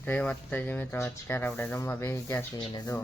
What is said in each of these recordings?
જય માતાજી મિત્રો અત્યારે આપણે જમવા બેસી ગયા છીએ ને જો.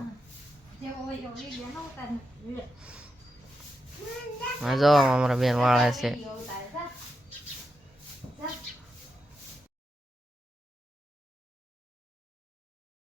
હા જો અમારા બેન વાળા છે.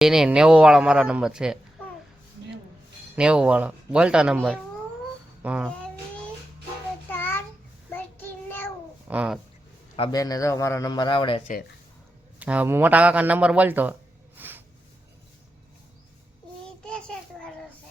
એને નેવું વાળો મારો નંબર છે. નેવું વાળો. બોલતા નંબર? હા. હા. આ બેને જો મારો નંબર આવડે છે. હા મોટા કાકા નંબર બોલતો.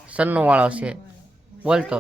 સન્નો વાળો છે. બોલતો.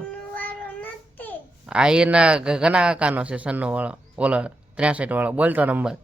આ એના ઘણા કાકાનો છે સન્નો વાળો ઓલો ત્રેસઠ વાળો બોલતો નંબર.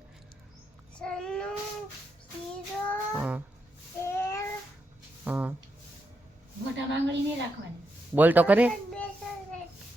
બોલતો કરી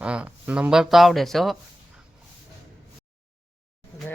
હા નંબર તો આવડે છે હો.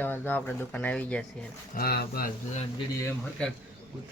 હવે જો આપણે દુકાન આવી ગયા છીએ. હા બસ બીડી એમ હરકત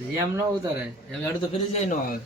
એમ ન ઉતારે. એમ અડધો ફ્રીજ ન આવે.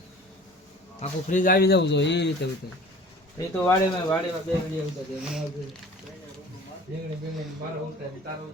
આખું ફ્રીજ આવી જવું જોઈએ એ રીતે ઉતારે. એ તો વાડીમાં વાડીમાં બે ઘડી ઉતરે.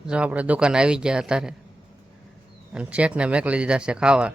જો આપણે દુકાન આવી ગયા અત્યારે. અને શેઠને મેકલી દીધા છે ખાવા.